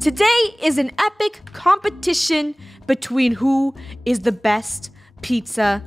Today is an epic competition between who is the best pizza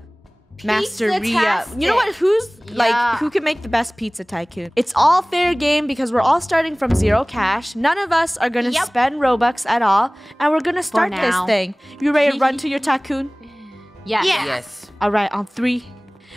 masteria. You know what? Who's Yeah. like who can make the best pizza tycoon? It's all fair game because we're all starting from zero cash. None of us are gonna Yep. spend Robux at all, and we're gonna start this thing. You ready to run to your tycoon? Yes. Yeah. Yes. All right, on three.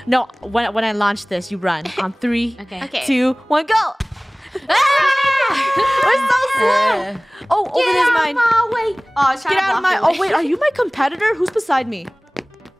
No, when when I launch this, you run on three, Okay. Okay. two, one, go. We're so slow. Oh, over Get there's out mine. of my way. Oh, it's Get out of my. Oh wait, are you my competitor? Who's beside me?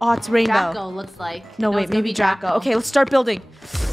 Oh, it's Rainbow. Draco looks like. No, wait, maybe be Draco. Okay, let's start building.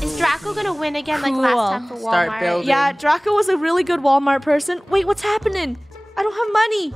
Is Draco gonna win again like Cool. last time for Walmart? Start building. Yeah, Draco was a really good Walmart person. Wait, what's happening? I don't have money.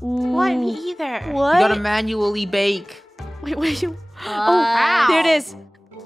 What? Ooh. Me either. What? You gotta manually bake. Wait, wait. You... Uh, oh, there it is.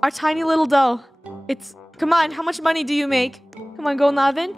Our tiny little dough. It's. Come on, how much money do you make? Come on, go in the oven.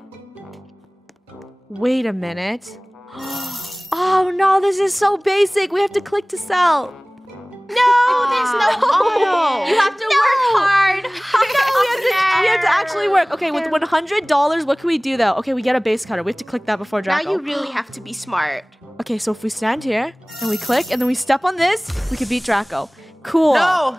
Wait a minute. Oh no, this is so basic. We have to click to sell. No, there's no. You have to work hard. No, we have, to, we have to actually work. Okay, with one hundred dollars, what can we do though? Okay, we get a base cutter. We have to click that before Draco. Now you really have to be smart. Okay, so if we stand here and we click and then we step on this, we can beat Draco. Cool. No.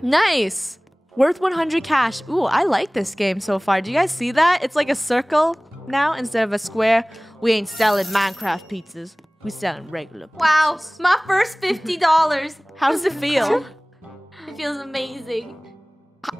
Nice. Worth 100 cash. Ooh, I like this game so far. Do you guys see that? It's like a circle now instead of a square. We ain't selling Minecraft pizzas. We selling regular. Wow, my first fifty dollars. How does it feel? It feels amazing.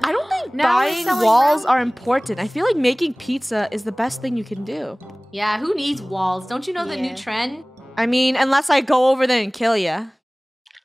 I don't think Now we're buying walls round- are important. I feel like making pizza is the best thing you can do. Yeah, who needs walls? Don't you know the new trend? I mean, unless I go over there and kill you.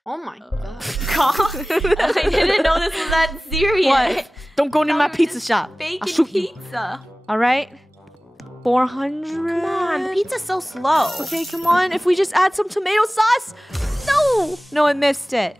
Oh my oh. god. I didn't know this was that serious. What? Don't go near my pizza shop. I'll Bacon you. pizza. All right. 400. Come on, the pizza's so slow. Okay, come on. If we just add some tomato sauce. No. No, I missed it.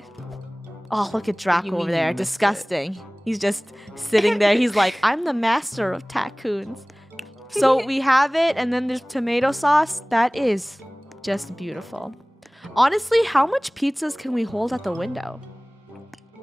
Oh, look at Draco over there. missed it? Disgusting. He's just sitting there. He's like, I'm the master of tycoons. So we have it, and then there's tomato sauce. That is just beautiful. Honestly, how much pizzas can we hold at the window?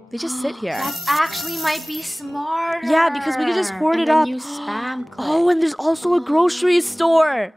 They just sit here. That actually might be smarter. Yeah, because we could just hoard and it then up. Use spam click. Oh, and there's also a grocery store.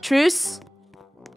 Truce?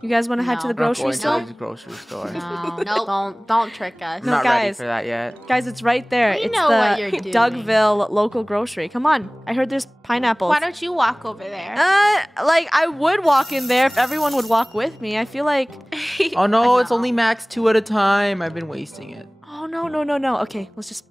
You guys want to head to No. the I'm not grocery going to store? the grocery store. no, nope. Don't don't trick us. No, not ready guys. for that yet. Guys, it's right there. We it's know the what you're doing. Dougville local grocery. Come on. I heard there's pineapples. Why don't you walk over there? uh, like I would walk in there if everyone would walk with me. I feel like Oh no, it's only max two at a time. I've been wasting it. Oh no, no, no, no. Okay, let's just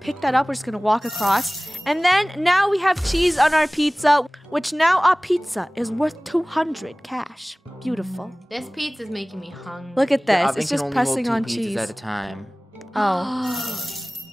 pick that up. We're just gonna walk across. And then now we have cheese on our pizza, which now our pizza is worth 200 cash. Beautiful. This pizza's making me hungry. Look at this. It's just pressing on cheese. at a time. Oh.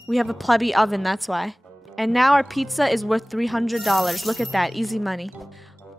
We have a plebby oven, that's why. And now our pizza is worth $300. Look at that. Easy money.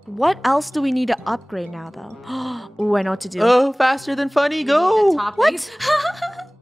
What else do we need to upgrade now, though? Ooh, I know what to do. Oh, faster than Funneh, go! What?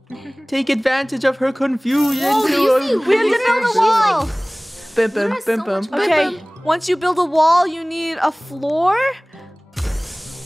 Take advantage of her confusion. Whoa, to you a- see- we have to build a wall! Bim, bim, have bim, so bim. Okay, once you build a wall, you need a floor?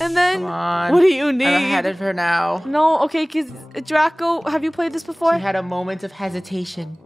And then, what do you need? I'm ahead need? of her now. No, okay, because uh, Draco, have you played this before? She had a moment of hesitation.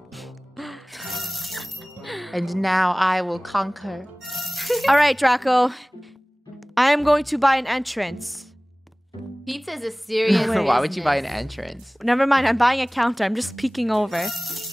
and now I will conquer. All right, Draco. I am going to buy an entrance. Pizza is a serious. Why would you buy an entrance? Never mind, I'm buying a counter. I'm just peeking over.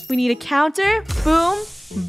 We need a counter. Boom.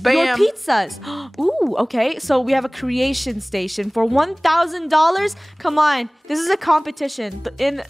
Bam. Your pizzas. Ooh, okay. So we have a creation station for $1,000. Come on. This is a competition. In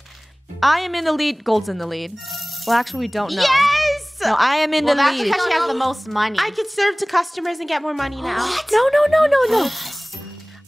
I am in the lead. Gold's in the lead. Well, actually, we don't know. Yes! No, I am in well, the that's lead. because she has the most money. I could serve to customers and get more money now. What? No, no, no, no, no.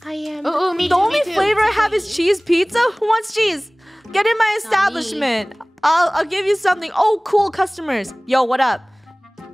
I am. Ooh, ooh, me The too, only me too. flavor I have is cheese pizza. Who wants cheese? Get in my establishment. I'll, I'll give you something. Oh, cool customers. Yo, what up?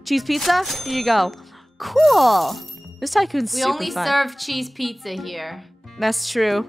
Cheese pizza? Here you go. Cool. This tycoon's We super only fun. serve cheese pizza here. That's true.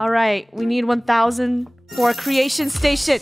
All right, we need 1,000 for a creation station.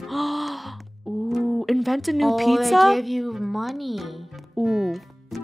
Ooh, invent a new oh, pizza? they give you money. Ooh,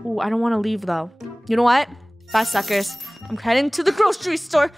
ooh, I don't want to leave though. You know what? Bye, suckers. I'm heading to the grocery store.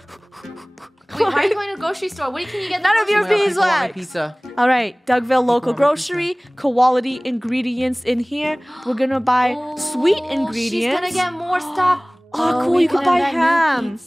Wait, why are you going to a grocery store? What can you get? None of your grocery store? bees I want my left. pizza. All right, Dougville local grocery, quality ingredients in here. We're gonna buy oh, sweet Oh, ingredients. She's gonna get more stuff. Oh, cool, you could can buy ham.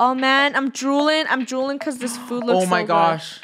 Oh man, I'm drooling. I'm drooling because this food looks oh my so good. gosh.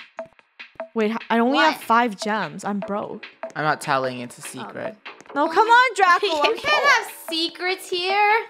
Wait, I only What? have five gems. I'm broke. I'm not telling. It's a secret. No, come on, Draco. You can't have secrets here.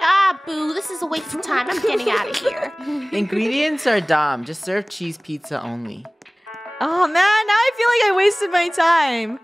Ah, boo, this is a waste of time. I'm getting out of here. Ingredients are dumb. Just serve cheese pizza only. Oh man, now I feel like I wasted my time.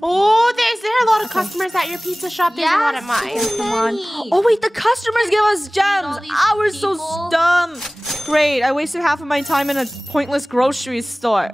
Oh, there's there are a lot of customers at your pizza shop. There's a lot of mine. Come on. Oh wait, the customers give us gems. these Ah, we're so dumb. Great, I wasted half of my time in a pointless grocery store.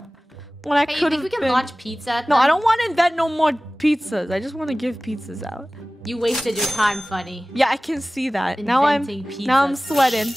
When I Hey, you could think we have can been. launch pizza? At no, I don't want to invent no more pizzas. I just want to give pizzas out. You wasted your time, Funneh. Yeah, I can see that. now I'm Inventing now I'm pizzas. sweating.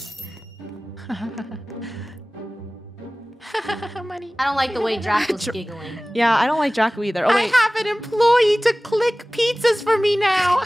Money. I don't like the way Draco's giggling. Yeah, I don't like Draco either. Oh wait, I have an employee to click pizzas for me now.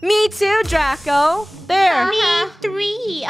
me too, Draco. There. Me uh-huh. three.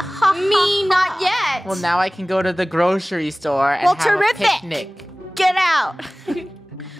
Me, not yet. well, now I can go to the grocery store and Well, have terrific. a picnic. Get out.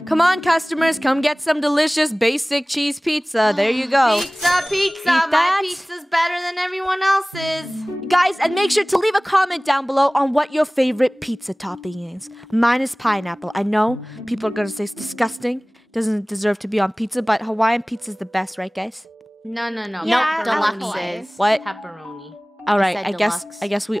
Come on, customers, come get some delicious basic cheese pizza. There you go. Pizza, pizza. Eat My that. pizza's better than everyone else's. Guys, and make sure to leave a comment down below on what your favorite pizza topping is. Mine is pineapple. I know people are gonna say it's disgusting, doesn't deserve to be on pizza, but Hawaiian pizza is the best, right, guys? No, no, no. Yeah, Nope, I like pepperoni. Hawaiian. What? Pepperoni. All right, said I guess. I guess we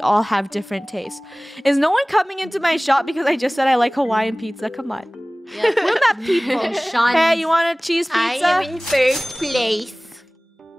all have different tastes. Is no one coming into my shop because I just said I like Hawaiian pizza? Come on, Yeah. we're not people. Sean. hey, you want a cheese pizza? I pizza? am in first place.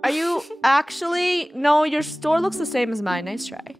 Are you actually? No, your store looks the same as mine. Nice try.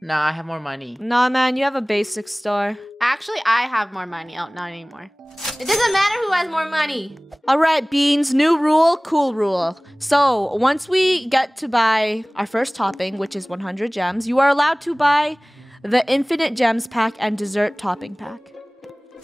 Nah, I have more money. Nah, man, you have a basic store. Actually, I have more money. Oh, not anymore. It doesn't matter who has more money. All right, Beans, new rule, cool rule. So, once we get to buy our first topping, which is 100 gems, you are allowed to buy the infinite gems pack and dessert topping pack.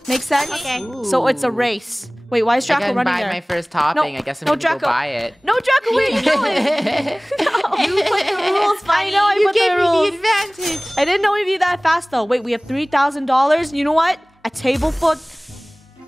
Make sense? Okay. So, it's a race. Wait, why is I Draco can running buy there? my first topping. I guess I'm no, gonna Draco. go buy it. No, Draco, where are you going? You put the rules, I Funneh. know, I You put gave the me rules. the advantage. I didn't know we'd be that fast though. Wait, we have three thousand dollars. You know what? A table full.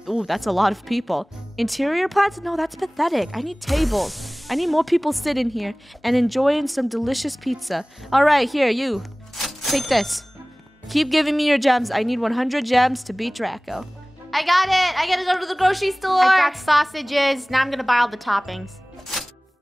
Ooh, that's a lot of people. Interior plants? No, that's pathetic. I need tables. I need more people sitting here and enjoying some delicious pizza. All right, here you. Take this. Keep giving me your gems. I need 100 gems to beat Draco. I got it. I gotta go to the grocery store. I got sausages. Now I'm gonna buy all the toppings.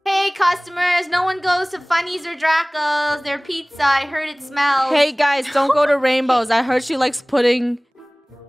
Hey, customers. No one goes to Funneh's or Draco's. Their pizza. I heard it smells. Hey guys, don't go to Rainbows. I heard she likes putting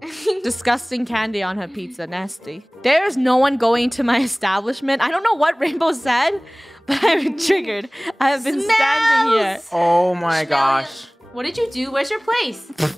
disgusting candy on her pizza. Nasty. There's no one going to my establishment. I don't know what Rainbow said, but I'm triggered. I have been standing here. Oh my gosh. What did you do? Where's your place?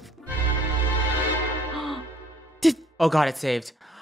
Oh god, it's saved.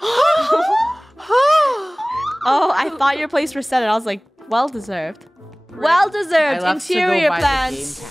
Oh, I thought your place reset it. I was like, well deserved. Well I deserved. left to go Interior buy the plants. game.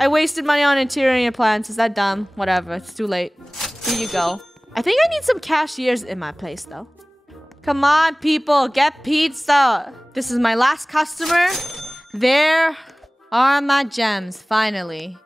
I wasted money on interior plants. Is that dumb? Whatever. It's too late. Here you go. I think I need some cashiers in my place though. Come on, people, get pizza. This is my last customer. There are my gems, finally.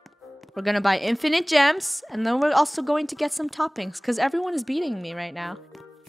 We're gonna buy infinite gems, and then we're also going to get some toppings, because everyone is beating me right now.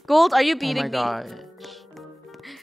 Gold, are you beating Oh beating my me? gosh.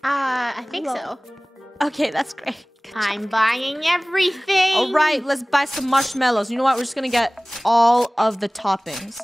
Uh, I think Hello. so. Okay, that's great. Good. I'm buying everything. All right, let's buy some marshmallows. You know what? We're just gonna get all of the toppings.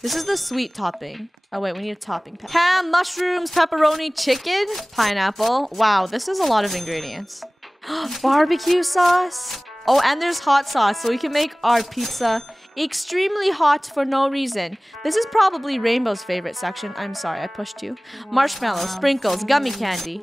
This is the sweet topping. Oh wait, we need a topping pack. Ham, mushrooms, pepperoni, chicken, pineapple. Wow, this is a lot of ingredients. Barbecue sauce. Oh, and there's hot sauce, so we can make our pizza extremely hot for no reason. This is probably Rainbow's favorite section. I'm sorry, I pushed you. Marshmallows, sprinkles, gummy candy.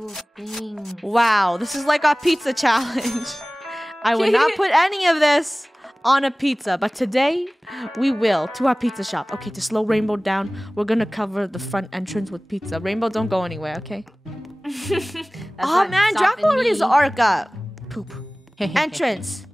Wow, this is like our pizza challenge. I would not put any of this on a pizza, but today we will to our pizza shop. Okay, to slow Rainbow down, we're gonna cover the front entrance with pizza. Rainbow, don't go anywhere, okay? Oh man, Draco already has me. an arc up. Poop. Entrance.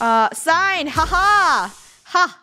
Uh, sign. Haha. Ha. ha!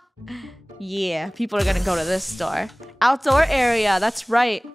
Yeah, people are gonna go to this store. Outdoor area. That's right.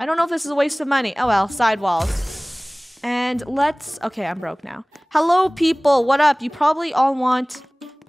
I don't know if this is a waste of money. Oh well, sidewalls. And let's. Okay, I'm broke now. Hello, people. What up? You probably all want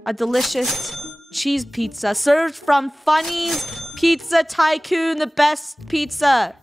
a delicious cheese pizza served from Funneh's Pizza Tycoon, the best pizza.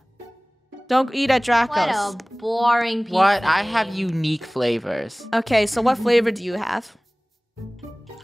Don't eat at Draco's. What a boring pizza. What? I have unique flavors. Okay, so what flavor do you have?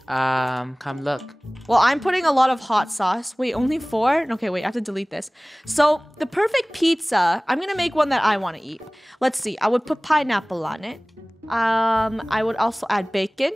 Um, come look. Well, I'm putting a lot of hot sauce. Wait, only four? Okay, wait, I have to delete this. So, the perfect pizza, I'm gonna make one that I wanna eat. Let's see, I would put pineapple on it. Um, I would also add bacon,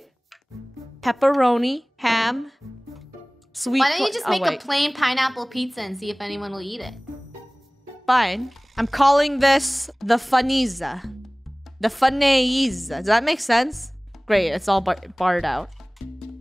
pepperoni, ham, sweet. Why don't you por- just oh, make a plain pineapple pizza and see if anyone will eat it? Fine. I'm calling this the Faniza. The Faneiza. Does that make sense? Great, it's all bar- barred out.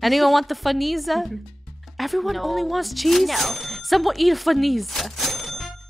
Anyone want the Faniza? Everyone only wants cheese? No. Someone eat a Faniza.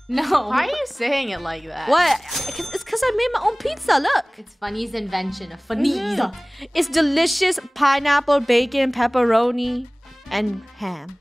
No. Why are you saying it like that? What? 'Cause- It's because I made my own pizza. Look. It's Funneh's invention, a Funneh's. Mm. It's delicious pineapple, bacon, pepperoni, and ham.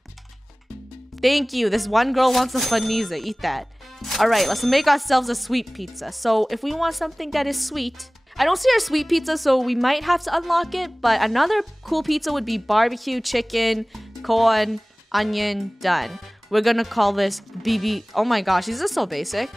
Thank you. This one girl wants a Faniza. Eat that. All right, let's make ourselves a sweet pizza. So if we want something that is sweet, I don't see our sweet pizza, so we might have to unlock it. But another cool pizza would be barbecue, chicken, corn, onion, done. We're gonna call this BB. Oh my gosh, these are so basic.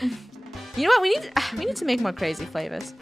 you know what? We need we need to make more crazy flavors.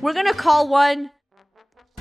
We're gonna call one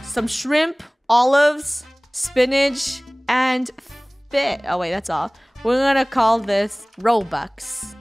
some shrimp, olives, spinach, and fit. Oh wait, that's all. We're gonna call this Robux.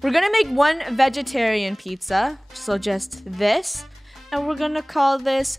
We're gonna make one vegetarian pizza, so just this, and we're gonna call this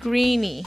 Greeny.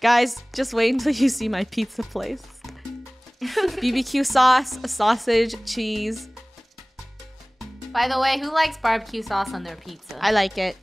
Guys, just wait until you see my pizza place. BBQ sauce, sausage, cheese. By the way, who likes barbecue sauce on their pizza? I like it.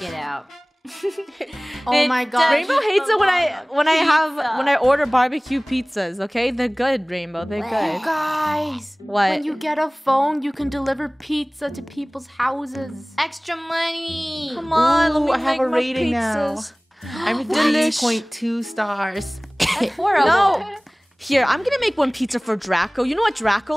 Get out. oh my god. Rainbow hates it when I when I have when I order barbecue pizzas. Okay, they're good, Rainbow. They're You good. guys, What? when you get a phone, you can deliver pizza to people's houses. Extra money. Come on, Ooh, let me I have make a my rating now. pizzas. I'm at Delish. 3.2 stars. That's horrible. No. Here, I'm gonna make one pizza for Draco. You know what Draco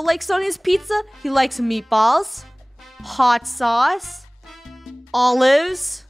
likes on his pizza? He likes meatballs, hot sauce, olives,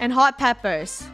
and hot peppers.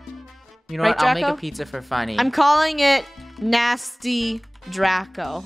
You know Right, what? I'll make a pizza for Funneh. I'm calling it Nasty Draco.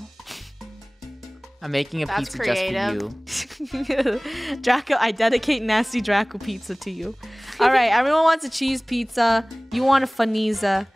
I'm making a That's pizza creative. just for you. Draco, I dedicate Nasty Draco pizza to you. All right, everyone wants a cheese pizza. You want a faniza.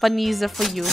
Faniza for you.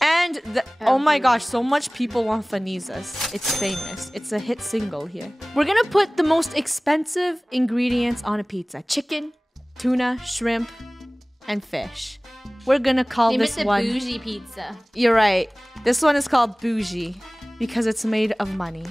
And the, oh my gosh, so much people want fanizas. It's famous. It's a hit single here. We're gonna put the most expensive ingredients on a pizza: chicken, tuna, shrimp, and fish. We're gonna call Name this it the one. bougie pizza. You're right. This one is called bougie because it's made of money.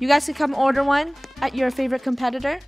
You guys can come order one at your favorite competitor.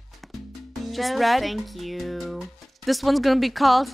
Just No, red. Thank you. This one's gonna be called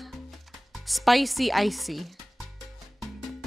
Spicy Icy.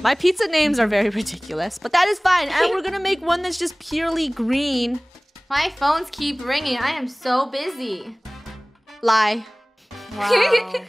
My pizza names are very ridiculous, but that is fine. And we're gonna make one that's just purely green. My phones keep ringing. I am so busy. Lie. Wow.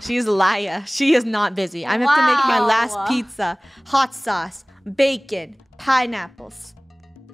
She's a liar. She is not busy. I have to make my last pizza. Hot sauce, bacon, pineapples.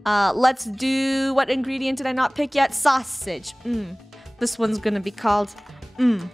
Uh, let's do what ingredient did I not pick yet? Sausage. Mm. This one's gonna be called mm.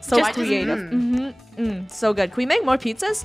So Just creative. mm. Mm-hmm. Mm. So good. Can we make more pizzas?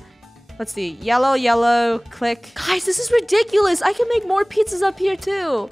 Let's see. Yellow, yellow, click. Guys, this is ridiculous. I can make more pizzas up here too.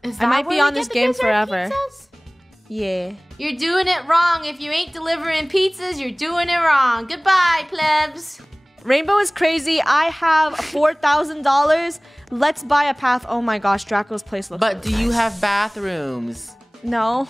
Is I might that be on this game forever. pizzas? Yeah. You're doing it wrong. If you ain't delivering pizzas, you're doing it wrong. Goodbye, plebs. Rainbow is crazy. I have four thousand dollars. Let's buy a path. Oh my gosh, Draco's place looks. But do you have bathrooms? no?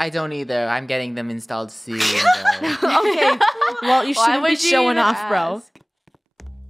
I don't either. I'm getting them installed soon. Okay. well, you shouldn't be you showing even off, bro.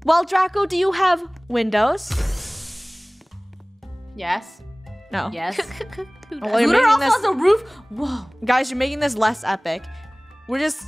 Well, Draco, do you have windows? Yes. No. Yes. Well, you're Lunar making also this, has a roof. Whoa. guys, you're making this less epic. We're just.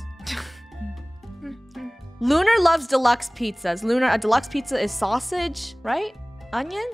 Lunar loves deluxe pizzas. Lunar, a deluxe pizza is sausage, right? Onion,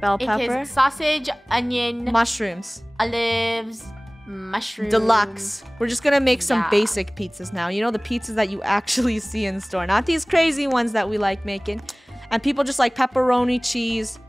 bell It pepper, is sausage, onion, mushrooms. olives, mushrooms. Deluxe. We're just gonna make some Yeah. basic pizzas now. You know the pizzas that you actually see in store, not these crazy ones that we like making. And people just like pepperoni, cheese,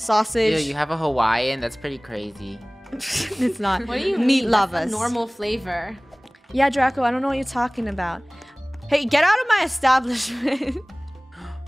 sausage. Ew, you have a Hawaiian? That's pretty crazy. it's not. What do you meat mean? That's the lovers? normal flavor. Yeah, Draco. I don't know what you're talking about. Hey, get out of my establishment.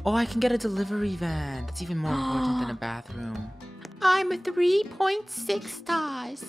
Oh, I can get a delivery van. That's even more important than a bathroom. I'm at 3.6 stars.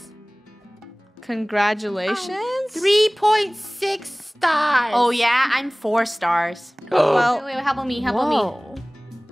Congratulations. 3.6 stars. Oh yeah, I'm four stars. Well, Wait, wait, wait, how about me? How about me?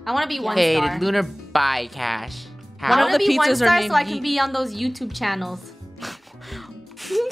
Whoa. I want to be one Hey, star. did Lunar buy cash? I One How? of want to the be one pizzas are star named so I can be on those YouTube channels.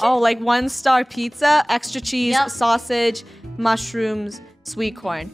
Oh, like one star pizza, extra cheese, Yep. sausage, mushrooms, sweet corn.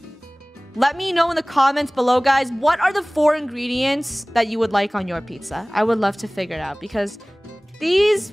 Let me know in the comments below, guys, what are the four ingredients that you would like on your pizza? I would love to figure it out because these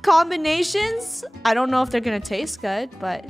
combinations, I don't know if they're gonna taste good, but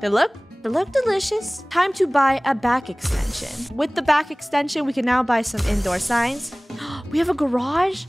they look they look delicious. Time to buy a back extension. With the back extension, we can now buy some indoor signs. we have a garage.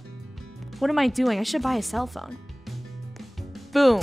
What am I doing? I should buy a cell phone. Boom.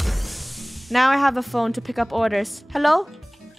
Now I have a phone to pick up orders. Hello?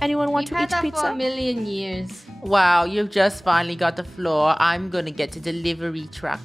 Anyone want We've to had eat that for pizza? a million years. Wow, you've just finally got the floor. I'm gonna get the delivery truck.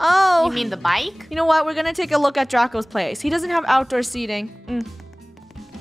Oh. You mean the bike? You know what? We're gonna take a look at Draco's place. He doesn't have outdoor seating. Mm.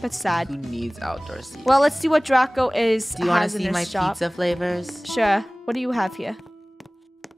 That's sad. Who needs outdoor seating? Well, let's see what Draco is Do you want to see my shop. pizza flavors? Sure. What do you have here?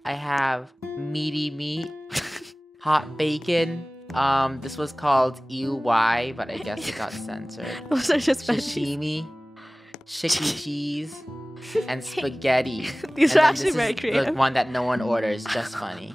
I have meaty meat, hot bacon. Um, this was called EY, but I guess it got censored. Those are just. Sashimi, chicken cheese, and spaghetti. These And are actually this very is The one that no one orders, just Funneh.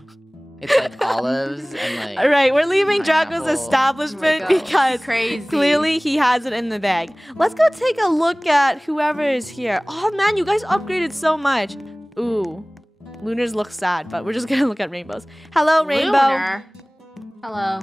It's like olives and like. All right, we're leaving Draco's establishment Oh because Crazy. clearly he has it in the bag. Let's go take a look at whoever is here. Oh man, you guys upgraded so much. Ooh, Lunars look sad, but we're just gonna look at rainbows. Hello, rainbow. Lunar. Hello.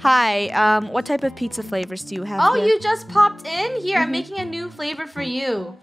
Hi. Um, what type of pizza flavors do you have? Oh, here? you just popped in? Here, Mm-hmm. I'm making a new flavor for you.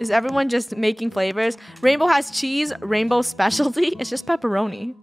Is everyone just making flavors? Rainbow has cheese. Rainbow specialty. It's just pepperoni.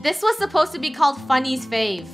This was supposed to be called Funneh's Fave,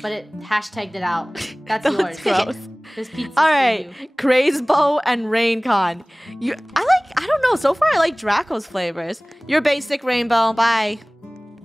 but it hashtagged it out. That's That yours. looks gross. This pizza. All right, Crazebo and Raincon. You, I like. I don't know. So far, I like Draco's flavors. Your basic rainbow. Bye.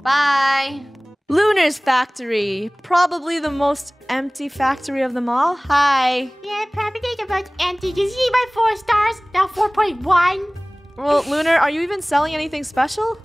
Bye. Lunar's factory. Probably the most empty factory of them all. Hi. Yeah, probably think about empty. You see my four stars? Now 4.1. Well, Lunar, are you even selling anything special?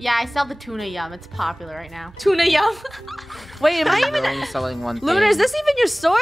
Yeah, I sell the tuna yum. It's popular right now. Tuna yum. Wait, am I even? We're only selling one Lunar, thing. is this even your store?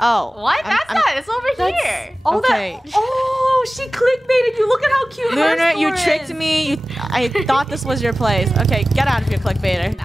Oh. what? I'm- That's I'm- not. It's over here. Oh, okay. That, oh, she clickbaited you. Look at how cute her Lunar, you store tricked is. me. You, I thought this was your place. Okay, get out of here, clickbaiter.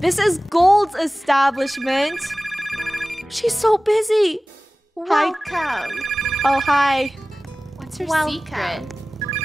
This is Gold's establishment. She's so busy. Hi. Welcome. Oh, hi. What's her Welcome. secret?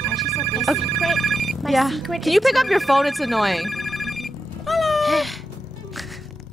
Why so? My secret. My yeah. secret Can you pick up your phone? It's annoying. Hello.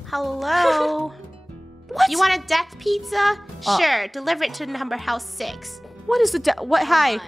Hello. What? You want a death pizza? Uh. Sure. Deliver it to number house six. What is the de- what? Hi.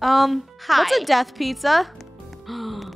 Um. Hi. What's a death pizza?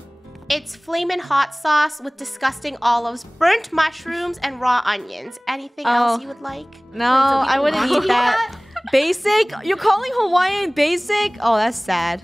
It's flamin' hot sauce with disgusting olives, burnt mushrooms, and raw onions. Anything Oh. else you would like? No, I wouldn't eat that. Basic? You're calling Hawaiian basic? Oh, that's sad.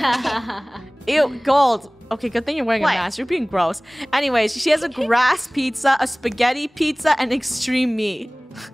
Ew, gold. Okay, good thing you're wearing What? a mask. You're being gross. Anyways, she has a grass pizza, a spaghetti pizza, and extreme meat.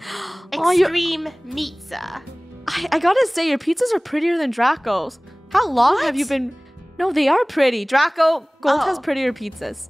Oh, Extreme pizza. I, I gotta say, your pizzas are prettier than Draco's. How long have you been? No, they are pretty. Draco, Gold has Oh. prettier pizzas.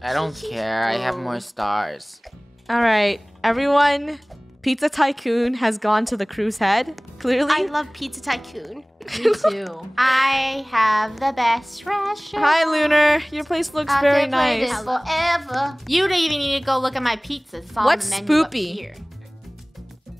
I don't care. I have more stars. All right, everyone. Pizza Tycoon has gone to the cruise head. Clearly. I love Pizza Tycoon. Me too. I have the best restaurant. Hi, Lunar. Your place looks I very could play nice. this forever. You don't even need to go look at my pizza. It's on What's the menu up spoopy? here.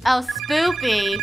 Oh, spoopy.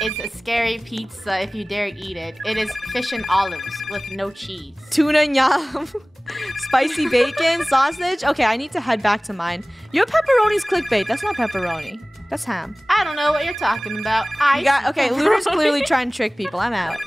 It's a scary pizza if you dare eat it. It is fish and olives with no cheese. Tuna yum. Spicy bacon, sausage. Okay, I need to head back to mine. Your pepperoni's clickbait. That's not pepperoni. That's ham. I don't know what you're talking about. I You got okay. Lunar's clearly trying to trick people. I'm out.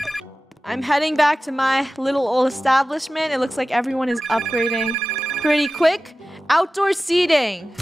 I'm heading back to my little old establishment. It looks like everyone is upgrading pretty quick. Outdoor seating.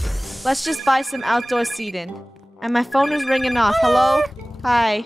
Let's just buy some outdoor seating. And my phone is ringing off. Hello? Hi.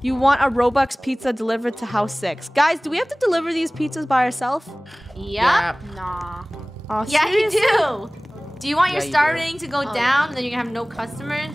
You want a Robux pizza delivered to house six. Guys, do we have to deliver these pizzas by ourselves? Yep. Nah. Oh, Yeah, you do. Do you want Yeah, your you star do. rating to go Oh, down and then you're gonna have no customers?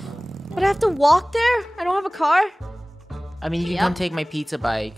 But I have to walk there? I don't have a car? I mean, you can come take my pizza bike.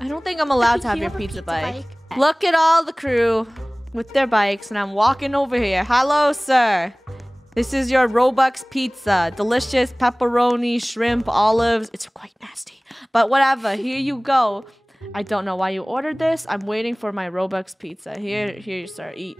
I don't think I'm allowed to have You your have pizza, pizza bike. bike? Look at all the crew. with their bikes, and I'm walking over here. Hello, sir. This is your Robux pizza. Delicious pepperoni, shrimp, olives. It's quite nasty, but whatever. Here you go. I don't know why you ordered this. I'm waiting for my Robux pizza. Here, here, sir. Eat.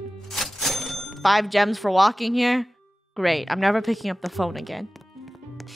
Five gems for walking here. Great. I'm never picking up the phone again.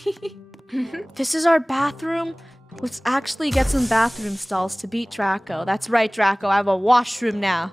this is our bathroom. Let's actually get some bathroom stalls to beat Draco. That's right, Draco. I have a washroom now.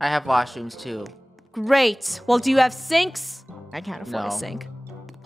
I have washrooms too. Great. Well, do you have sinks? I can't afford a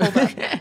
No. sink.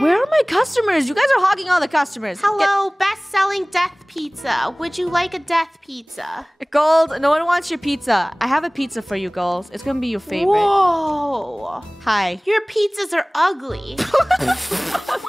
Where are my customers? You guys are hogging all the customers. Hello, best-selling death pizza. Would you like a death pizza? Get- Gold, no one wants your pizza. I have a pizza for you, Gold. It's gonna be your favorite. Whoa. Hi. Your pizzas are ugly.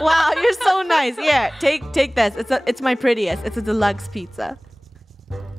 Wow, you're so nice. Yeah, take take this. It's a it's my prettiest. It's a deluxe pizza.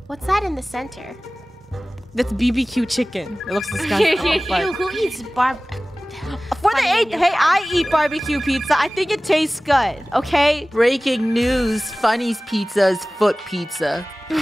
What's that in the center? That's BBQ chicken. It looks disgusting. Oh, Ew, but- who eats barb? For the Funny in eight, your hey. I eat barbecue pizza. I think it tastes good. Okay. Breaking news: Funneh's Pizza is foot pizza. Did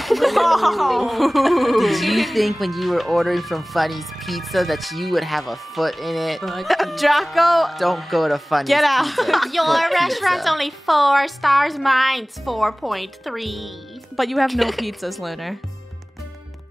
you think when you were ordering from Funneh's Pizza that you would have a foot in it? Draco, Don't go to Funneh's Get out. Pizza. Your Foot restaurant's pizza. only four stars. Mine's 4.3. but you have no pizzas, Lunar.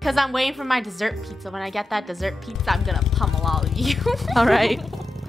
Because I'm waiting for my dessert pizza. When I get that dessert pizza, I'm going to pummel all of you. All right.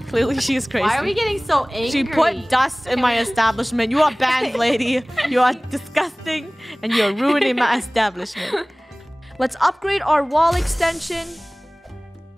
Clearly, she's crazy. Why are we getting so angry? She put dust in my establishment. You are banned, lady. You are disgusting and you're ruining my establishment. Let's upgrade our wall extension.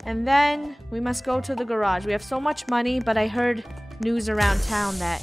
And then we must go to the garage. We have so much money, but I heard news around town that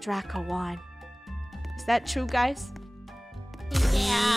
Draco won. Is that true, guys?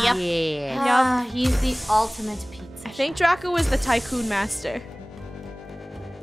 Yep. Yeah. Ah, he's the ultimate pizza. I think Draco is the tycoon master.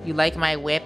You like my whip?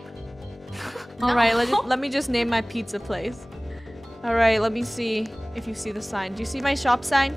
All right, let, let me just name my pizza place. All right, let me see if you see the sign. Do you see my shop sign?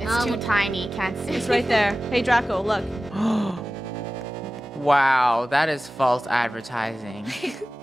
It's Um, too tiny. Can't see. It's right there. Hey, Draco, look. wow, that is false advertising.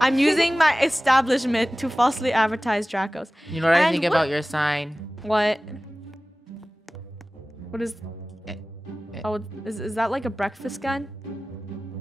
I'm using my establishment to falsely advertise Dracos. You know what I think what- about your sign? What? What is? Eh, eh. Oh, is, is that like a breakfast gun?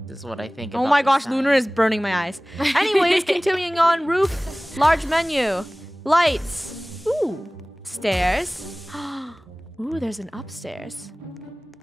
This is what I think. Oh my gosh, sign. Lunar is burning my eyes. Anyways, continuing on. Roof, large menu, lights, ooh, stairs. ooh, there's an upstairs.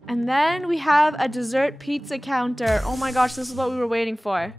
And then we have a dessert pizza counter. Oh my gosh, this is what we were waiting for.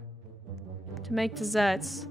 To make desserts.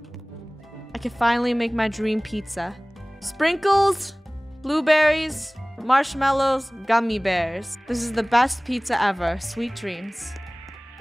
I can finally make my dream pizza. Sprinkles, blueberries, marshmallows, gummy bears. This is the best pizza ever. Sweet dreams.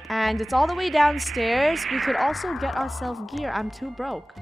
And it's all the way downstairs. We could also get ourselves gear. I'm too broke.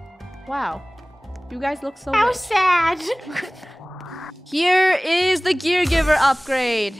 Wow. You guys look so How rich. sad. Here is the gear giver upgrade.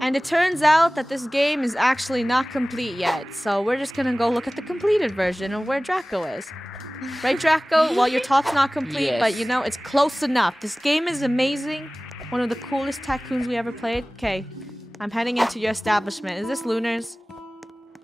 And it turns out that this game is actually not complete yet. So we're just gonna go look at the completed version of where Draco is. Right, Draco? Well, your talk's not complete, but you know, it's close enough. This game is amazing. One of the coolest tycoons we ever played. Okay, I'm heading into your establishment. Is this Lunar's?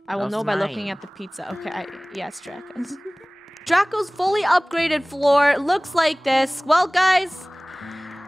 I will know by mine. looking at the pizza. Okay, I, yeah, it's Draco's. Draco's fully upgraded floor looks like this. Well, guys,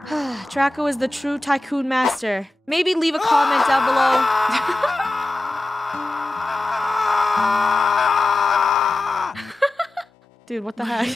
Draco is the true tycoon master. Maybe leave a comment down below. Dude, what the heck?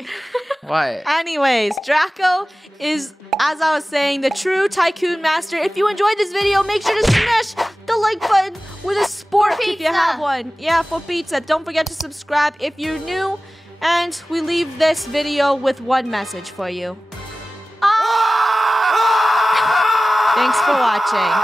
What? Anyways, Draco is, as I was saying, the true tycoon master. If you enjoyed this video, make sure to smash the like button with a sport if you have one. Yeah, for pizza. Don't forget to subscribe if you're new. And we leave this video with one message for you. Ah! Thanks for watching.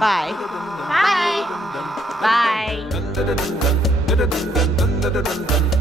Bye. Bye. Bye. Bye.